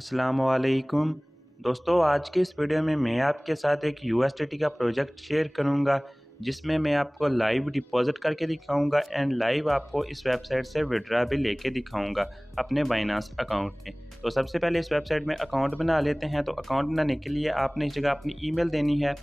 असलकुम दोस्तों, आज के इस वीडियो में मैं आपके साथ एक यू का प्रोजेक्ट शेयर करूँगा, जिसमें मैं आपको लाइव डिपॉजिट करके दिखाऊँगा एंड लाइव आपको इस वेबसाइट से विड्रा भी लेके दिखाऊँगा अपने बाइनास अकाउंट में। तो सबसे पहले इस वेबसाइट में अकाउंट बना लेते हैं। तो अकाउंट बनाने के लिए आपने इस जगह अपनी ईमेल देनी है,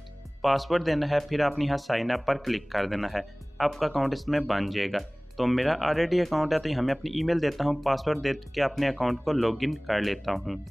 पासवर्ड देना है, फिर आपने यहाँ साइन अप पर क्लिक कर देना है। आपका अकाउंट इसमें बन जाएगा। तो मेरा ऑलरेडी अकाउंट है तो यहाँ मैं अपनी ईमेल देता हूँ पासवर्ड दे के अपने अकाउंट को लॉगिन कर लेता हूँ।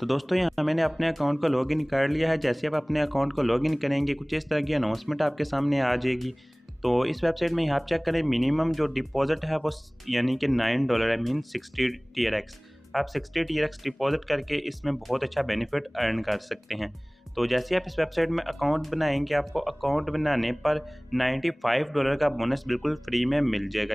तो दोस्तों, यहाँ मैंने अपने अकाउंट को लॉगिन कर लिया है। जैसे आप अपने अकाउंट को लॉगिन करेंगे, कुछ इस तरह की अनाउंसमेंट आपके सामने आ जाएगी। तो इस वेबसाइट में यहाँ आप चेक करें मिनिमम जो डिपॉजिट है वो यानी कि नाइन डॉलर है मीन सिक्सटी टी आप सिक्सटी टी डिपॉजिट करके इसमें बहुत अच्छा बेनिफिट अर्न कर सकते हैं। तो जैसे आप इस वेबसाइट में अकाउंट बनाएँगे, आपको अकाउंट बनाने पर 95 डॉलर का बोनस बिल्कुल फ्री में मिल जाएगा।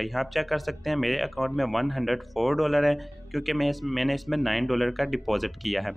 यहाँ आप चेक कर सकते हैं, मेरे अकाउंट में 104 डॉलर है, क्योंकि मैं इस, मैंने इसमें 9 डॉलर का डिपॉजिट किया है।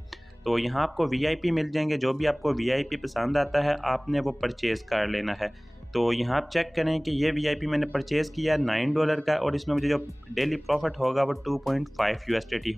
तो यहाँ आपको वीआईपी मिल जाएँगे, जो भी आपको वीआईपी पसंद आता है, आपने वो परचेज़ कर लेना है। तो यहाँ आप चेक करें कि ये वीआईपी मैंने परचेज़ किया नाइन डॉलर का, और इसमें मुझे जो डेली प्रॉफिट होगा वो टू पॉइंट फाइव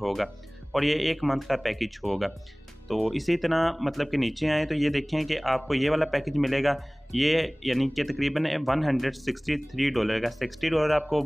होगा, और ये एक मंथ का पैकेज होगा। तो इसी तरह मतलब कि नीचे आएँ तो ये देखें कि आपको ये वाला पैकेज मिलेगा। ये यानी कि तकरीबन one hundred sixty three dollar का सिक्सटी डॉलर आपको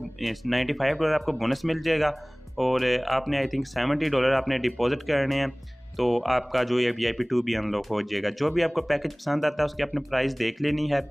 नाइन्टी फाइव डॉलर आपको बोनस मिल जाएगा। और आपने आई थिंक सेवेंटी डॉलर आपने डिपॉजिट करने हैं तो आपका जो ये वी आई पी टू भी अनलॉक हो जाएगा। जो भी आपको पैकेज पसंद आता है, उसकी आपने प्राइस देख लेनी है।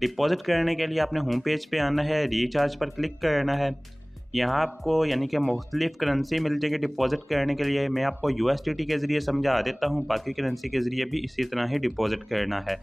डिपॉजिट करने के लिए आपने होम पेज पे आना है रिचार्ज पर क्लिक करना है। यहाँ आपको यानी कि मुख्तलिफ़ करेंसी मिल जाएगी डिपॉजिट करने के लिए। मैं आपको यू के ज़रिए समझा देता हूँ, बाकी करेंसी के ज़रिए भी इसी तरह ही डिपॉजिट करना है।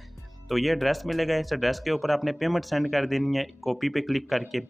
तो ये एड्रेस मिलेगा, इस एड्रेस के ऊपर आपने पेमेंट सेंड कर देनी है कॉपी पे क्लिक करके।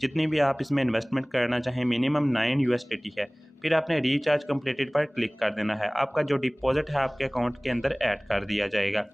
जितनी भी आप इसमें इन्वेस्टमेंट करना चाहें मिनिमम नाइन यू है। फिर आपने रिचार्ज कम्प्लीटेड पर क्लिक कर देना है। आपका जो डिपॉजिट है, आपके अकाउंट के अंदर ऐड कर दिया जाएगा।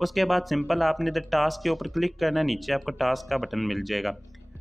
उसके बाद सिंपल आपने इधर टास्क के ऊपर क्लिक करना, नीचे आपको टास्क का बटन मिल जाएगा।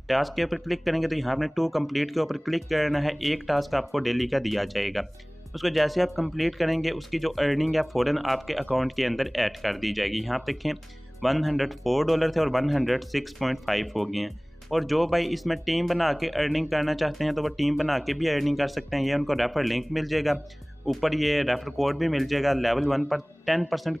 टास्क के ऊपर क्लिक करेंगे तो यहाँ आपने टू कंप्लीट के ऊपर क्लिक करना है, एक टास्क आपको डेली का दिया जाएगा। उसको जैसे आप कंप्लीट करेंगे, उसकी जो अर्निंग है फ़ौरन आपके अकाउंट के अंदर ऐड कर दी जाएगी। यहाँ आप देखें 104 डॉलर थे और 106.5 हो गए हैं। और जो भाई इसमें टीम बना के अर्निंग करना चाहते हैं तो वो टीम बना के भी अर्निंग कर सकते हैं। ये उनको रेफर लिंक मिल जाएगा। ऊपर ये रेफर कोड भी मिल जाएगा। लेवल वन पर टेन परसेंट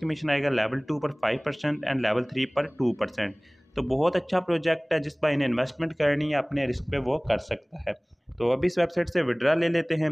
कमीशन आएगा, लेवल टू पर five percent and level three पर टू परसेंट। तो बहुत अच्छा प्रोजेक्ट है जिस पर इन्हें इन्वेस्टमेंट करनी है, अपने रिस्क पे वो कर सकता है। तो अभी इस वेबसाइट से विड्रा ले लेते हैं।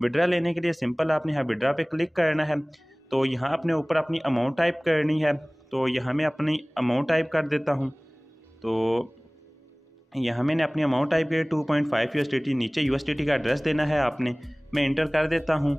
विड्रा लेने के लिए सिंपल आपने यहाँ विड्रा पे क्लिक करना है। तो यहाँ अपने ऊपर अपनी अमाउंट टाइप करनी है। तो यहाँ मैं अपनी अमाउंट टाइप कर देता हूँ। तो यहाँ मैंने अपनी अमाउंट टाइप की two point five U S D T नीचे यू एस डी टी का एड्रेस देना है आपने। मैं इंटर कर देता हूँ।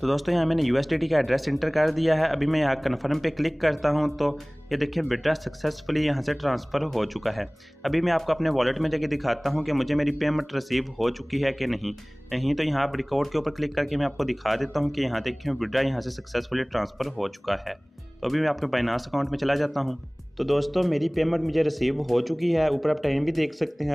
तो दोस्तों यहाँ मैंने यू एस डी टी का एड्रेस इंटर कर दिया है। अभी मैं यहाँ कन्फर्म पे क्लिक करता हूँ। तो ये देखिए विड्रा सक्सेसफुली यहाँ से ट्रांसफ़र हो चुका है। अभी मैं आपको अपने वॉलेट में जाके दिखाता हूँ कि मुझे मेरी पेमेंट रिसीव हो चुकी है कि नहीं। नहीं तो यहाँ आप रिकॉर्ड के ऊपर क्लिक करके मैं आपको दिखा देता हूँ कि यहाँ देखिए विड्रा यहाँ से सक्सेसफुली ट्रांसफ़र हो चुका है। तो अभी मैं आपके बाइनास अकाउंट में चला जाता हूँ। तो दोस्तों, मेरी पेमेंट मुझे रिसीव हो चुकी है। ऊपर आप टाइम भी देख सकते हैं।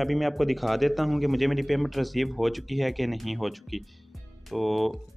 अभी मैं आपको दिखा देता हूँ कि मुझे मेरी पेमेंट रिसीव हो चुकी है कि नहीं हो चुकी। तो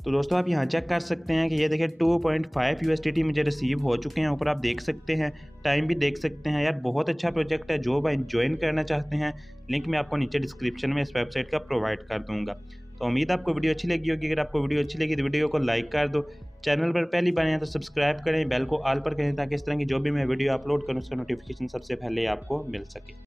तो दोस्तों आप यहाँ चेक कर सकते हैं कि ये देखिए 2.5 पॉइंट मुझे रिसीव हो चुके हैं। ऊपर आप देख सकते हैं टाइम भी देख सकते हैं। यार बहुत अच्छा प्रोजेक्ट है, जो भाई ज्वाइन करना चाहते हैं लिंक मैं आपको नीचे डिस्क्रिप्शन में इस वेबसाइट का प्रोवाइड कर दूँगा। तो उम्मीद आपको वीडियो अच्छी लगी होगी। अगर आपको वीडियो अच्छी लगी तो वीडियो को लाइक कर दो। चैनल पर पहली बार हैं तो सब्सक्राइब करें बेल को आल पर करें, ताकि इस तरह की जो भी मैं वीडियो अपलोड करूँ, उसका नोटिफिकेशन सबसे पहले आपको मिल सके।